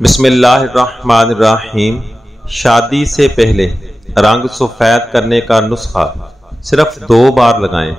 बिस्मिल्लाहिर्रहमानिर्रहीम। शादी से पहले रंग सफ़ेद करने का नुस्खा सिर्फ़ दो बार लगाएँ।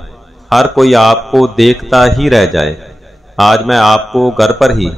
हर कोई आपको देखता ही रह जाए। आज मैं आपको घर पर ही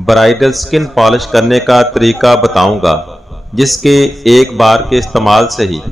ब्राइडल स्किन पॉलिश करने का तरीका बताऊँगा, जिसके एक बार के इस्तेमाल से ही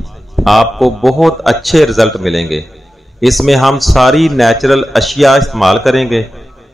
आपको बहुत अच्छे रिज़ल्ट मिलेंगे। इसमें हम सारी नेचुरल अशिया इस्तेमाल करेंगे,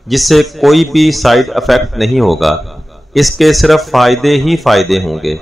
जिससे कोई भी साइड इफ़ेक्ट नहीं होगा। इसके सिर्फ़ फ़ायदे ही फ़ायदे होंगे।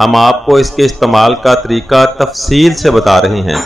हम आपको इसके इस्तेमाल का तरीका तफसील से बता रहे हैं,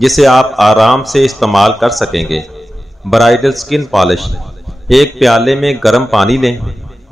जिसे आप आराम से इस्तेमाल कर सकेंगे। Bridal skin polish. एक प्याले में गर्म पानी लें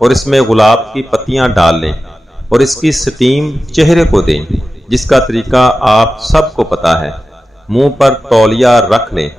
और इसमें गुलाब की पत्तियाँ डाल लें और इसकी स्टीम चेहरे को दें, जिसका तरीका आप सबको पता है। मुँह पर तौलिया रख लें।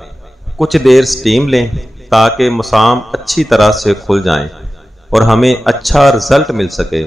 कुछ देर स्टीम लें ताकि मसाम अच्छी तरह से खुल जाएँ। और हमें अच्छा रिज़ल्ट मिल सके।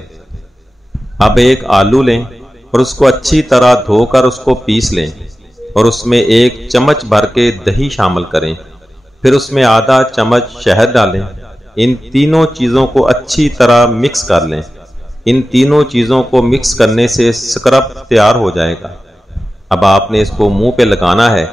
अब एक आलू लें और उसको अच्छी तरह धोकर उसको पीस लें और उसमें एक चम्मच भर के दही शामिल करें। फिर उसमें आधा चम्मच शहद डालें। इन तीनों चीज़ों को अच्छी तरह मिक्स कर लें। इन तीनों चीज़ों को मिक्स करने से स्क्रब तैयार हो जाएगा। अब आपने इसको मुँह पे लगाना है।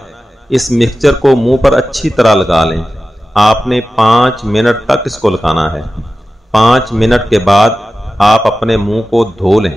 इस मिक्सचर को मुँह पर अच्छी तरह लगा लें। आपने पाँच मिनट तक इसको लगाना है। पाँच मिनट के बाद आप अपने मुँह को धो लें।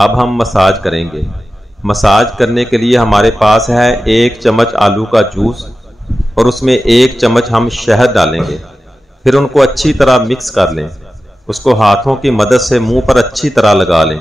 अब हम मसाज करेंगे। मसाज करने के लिए हमारे पास है एक चम्मच आलू का जूस और उसमें एक चम्मच हम शहद डालेंगे। फिर उनको अच्छी तरह मिक्स कर लें। उसको हाथों की मदद से मुँह पर अच्छी तरह लगा लें।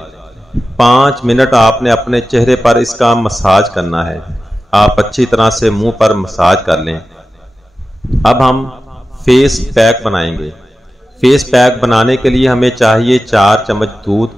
पाँच मिनट आपने अपने चेहरे पर इसका मसाज करना है। आप अच्छी तरह से मुँह पर मसाज कर लें। अब हम फेस पैक बनाएँगे। फेस पैक बनाने के लिए हमें चाहिए चार चम्मच दूध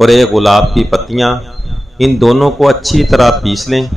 और एक गुलाब की पत्तियाँ। इन दोनों को अच्छी तरह पीस लें।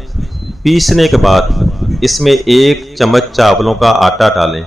पीसने के बाद इसमें एक चम्मच चावलों का आटा डालें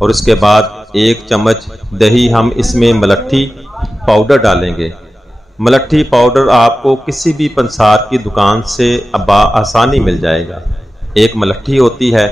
और उसके बाद एक चम्मच दही हम इसमें मलट्ठी पाउडर डालेंगे। मलट्ठी पाउडर आपको किसी भी पंसार की दुकान से अब आसानी मिल जाएगा। एक मलट्ठी होती है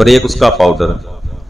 और एक उसका पाउडर।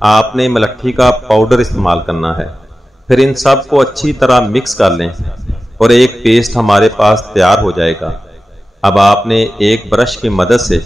आपने मलट्ठी का पाउडर इस्तेमाल करना है। फिर इन सबको अच्छी तरह मिक्स कर लें और एक पेस्ट हमारे पास तैयार हो जाएगा। अब आपने एक ब्रश की मदद से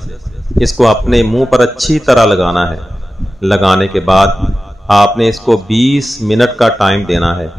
इसको अपने मुँह पर अच्छी तरह लगाना है। लगाने के बाद आपने इसको 20 मिनट का टाइम देना है।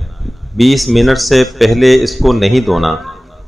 20 मिनट से पहले इसको नहीं धोना।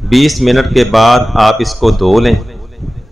20 मिनट के बाद आप इसको धो लें।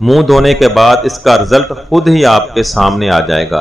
मुँह धोने के बाद इसका रिज़ल्ट खुद ही आपके सामने आ जाएगा।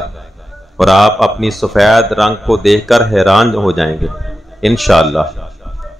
और आप अपनी सफ़ेद रंग को देखकर हैरान हो जाएँगे। इन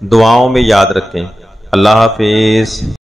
दुआओं में याद रखें। अल्लाह हाफिज़।